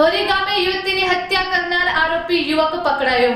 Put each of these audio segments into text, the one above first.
ઢોરી ગામે યુવતીની હત્યા કરનાર આરોપી યુવક પકડાયો.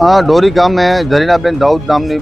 ડોરી ગામે જરીનાબેન દાઉદ નામની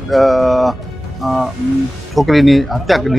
છોકરીની હત્યા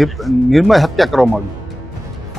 નિર્મય હત્યા કરવામાં આવી.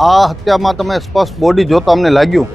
આ હત્યામાં તમે સ્પષ્ટ બોડી જોતા અમને લાગ્યું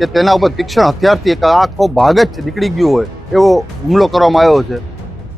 કે તેના ઉપર તીક્ષ્ણ હથિયારથી એક આખો ભાગ જ નીકળી ગયો હોય એવો હુમલો કરવામાં આવ્યો છે.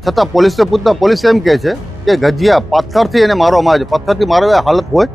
છતાં પોલીસને પૂછતા પોલીસ એમ કહે છે કે ગજિયા પથ્થરથી એને મારવામાં આવે છે. પથ્થરથી મારવા હાલત હોય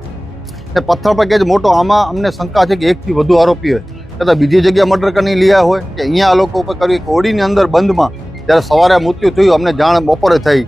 ને પથ્થર પર કહે છે મોટો આમાં અમને શંકા છે કે એકથી વધુ આરોપી હોય. કદાચ બીજી જગ્યાએ મર્ડર કરી લીયા હોય કે અહીંયા આ લોકો ઉપર કર્યું કોડીની અંદર બંધમાં જ્યારે સવારે મૃત્યુ થયું, અમને જાણ બપોરે થઈ.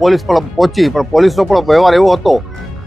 પોલીસ પણ પહોંચી, પણ પોલીસનો પણ વ્યવહાર એવો હતો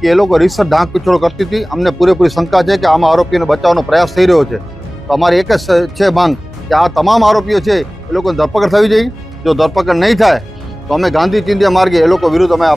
કે એ લોકો રિસર્ચ ઢાંક પીછોડ કરતી હતી. અમને પૂરેપૂરી શંકા છે કે આમાં આરોપીઓને બચાવવાનો પ્રયાસ થઈ રહ્યો છે. તો અમારી એક જ છે માંગ કે આ તમામ આરોપીઓ છે એ લોકોની ધરપકડ થવી જોઈએ. જો ધરપકડ નહીં થાય તો અમે ગાંધી ચિંધ્યા માર્ગે એ લોકો વિરુદ્ધ અમે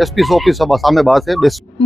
એસપી ઓફિસ સામે પાસે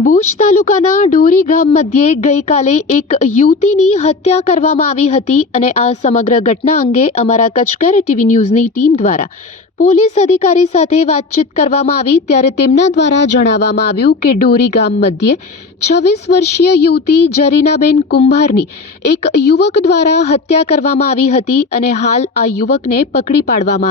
ભુજ તાલુકાના ડોરી ગામ મધ્યે ગઈકાલે એક યુવતીની હત્યા કરવામાં આવી હતી અને આ સમગ્ર ઘટના અંગે અમારા કચકર ટીવી ન્યૂઝની ટીમ દ્વારા પોલીસ અધિકારી સાથે વાતચીત કરવામાં આવી ત્યારે તેમના દ્વારા જણાવવામાં આવ્યું કે ડોરી ગામ મધ્યે છવ્વીસ વર્ષીય યુવતી જરીનાબેન કુંભારની એક યુવક દ્વારા હત્યા કરવામાં આવી હતી અને હાલ આ યુવકને પકડી પાડવામાં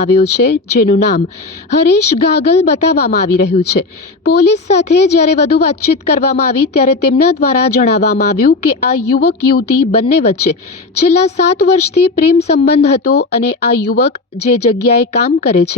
આવ્યો છે, જેનું નામ હરીશ ગાગલ બતાવવામાં આવી રહ્યું છે. પોલીસ સાથે જ્યારે વધુ વાતચીત કરવામાં આવી ત્યારે તેમના દ્વારા જણાવવામાં આવ્યું કે આ યુવક યુવતી બંને વચ્ચે છેલ્લા સાત વર્ષથી પ્રેમ સંબંધ હતો અને આ યુવક જે જગ્યાએ કામ કરે છે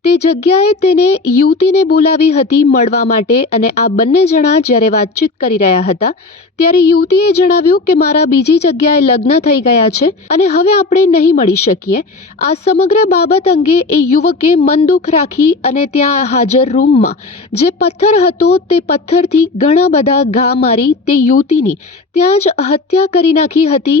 તે જગ્યાએ તેને યુવતીને બોલાવી હતી મળવા માટે અને આ બંને જણા જ્યારે વાતચીત કરી રહ્યા હતા, ત્યારે યુવતીએ જણાવ્યું કે મારા બીજી જગ્યાએ લગ્ન થઈ ગયા છે અને હવે આપણે નહીં મળી શકીએ. આ સમગ્ર બાબત અંગે એ યુવકે મન દુઃખ રાખી અને ત્યાં હાજર રૂમમાં જે પથ્થર હતો તે પથ્થરથી ઘણા બધા ઘા મારી તે યુવતીની ત્યાં જ હત્યા કરી નાખી હતી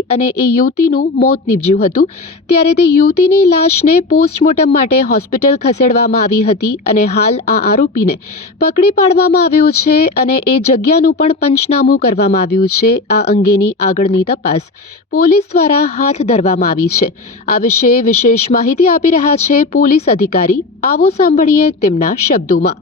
અને એ યુવતીનું મોત નીપજ્યું હતું. ત્યારે તે યુવતીની લાશને પોસ્ટમોર્ટમ માટે હોસ્પિટલ ખસેડવામાં આવી હતી અને હાલ આ આરોપીને પકડી પાડવામાં આવ્યો છે અને એ જગ્યાનું પણ પંચનામું કરવામાં આવ્યું છે. આ અંગેની આગળની તપાસ પોલીસ દ્વારા હાથ ધરવામાં આવી છે. આ વિશે વિશેષ માહિતી આપી રહ્યા છે પોલીસ અધિકારી. આવો સાંભળીએ તેમના શબ્દોમાં.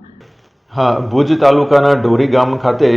હા, ભુજ તાલુકાના ઢોરી ગામ ખાતે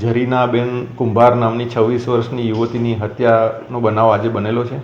ઝરીનાબેન કુંભાર નામની છવ્વીસ વર્ષની યુવતીની હત્યાનો બનાવ આજે બનેલો છે.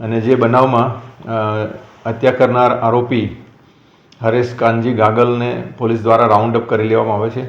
અને જે બનાવમાં હત્યા કરનાર આરોપી હરેશ કાનજી ગાગલને પોલીસ દ્વારા રાઉન્ડ અપ કરી લેવામાં આવે છે.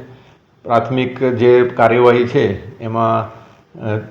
પ્રાથમિક જે કાર્યવાહી છે, એમાં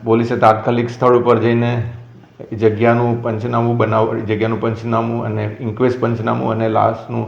પોલીસે તાત્કાલિક સ્થળ ઉપર જઈને જગ્યાનું પંચનામું બનાવ, જગ્યાનું પંચનામું અને ઇન્ક્વેસ્ટ પંચનામું અને લાશનું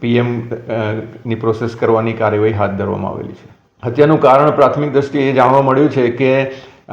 પીએમની પ્રોસેસ કરવાની કાર્યવાહી હાથ ધરવામાં આવેલી છે. હત્યાનું કારણ પ્રાથમિક દ્રષ્ટિએ એ જાણવા મળ્યું છે કે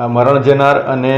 મરણ જનાર અને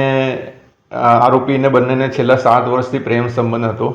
આરોપીને બંનેને છેલ્લા સાત વર્ષથી પ્રેમ સંબંધ હતો.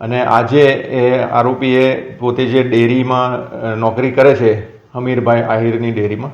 અને આજે એ આરોપીએ પોતે જે ડેરીમાં નોકરી કરે છે, હમીરભાઈ આહિરની ડેરીમાં,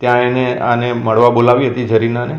ત્યાં એને આને મળવા બોલાવી હતી જરીનાને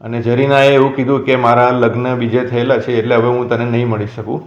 અને જરીનાએ એવું કીધું કે, મારા લગ્ન બીજે થયેલા છે, એટલે હવે હું તને નહીં મળી શકું.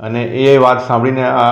અને એ વાત સાંભળીને આ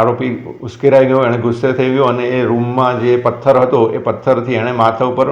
આરોપી ઉશ્કેરાઈ ગયો એણે ગુસ્સે થઈ ગયો અને એ રૂમમાં જે પથ્થર હતો, એ પથ્થરથી એણે માથા ઉપર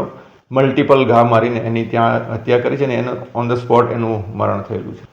મલ્ટિપલ ઘા મારીને એની ત્યાં હત્યા કરી છે ને એનું ઓન ધ સ્પોટ એનું મરણ થયેલું છે.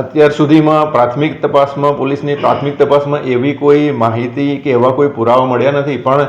અત્યાર સુધીમાં પ્રાથમિક તપાસમાં, પોલીસની પ્રાથમિક તપાસમાં એવી કોઈ માહિતી કે એવા કોઈ પુરાવા મળ્યા નથી, પણ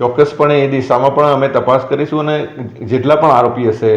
ચોક્કસપણે એ દિશામાં પણ અમે તપાસ કરીશું અને જેટલા પણ આરોપી હશે,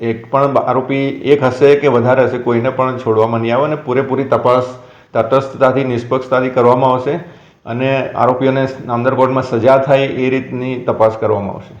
એક પણ આરોપી એક હશે કે વધારે હશે, કોઈને પણ છોડવામાં નહીં આવે અને પૂરેપૂરી તપાસ તટસ્થતાથી, નિષ્પક્ષતાથી કરવામાં આવશે અને આરોપીઓને નામદાર કોર્ટમાં સજા થાય એ રીતની તપાસ કરવામાં આવશે.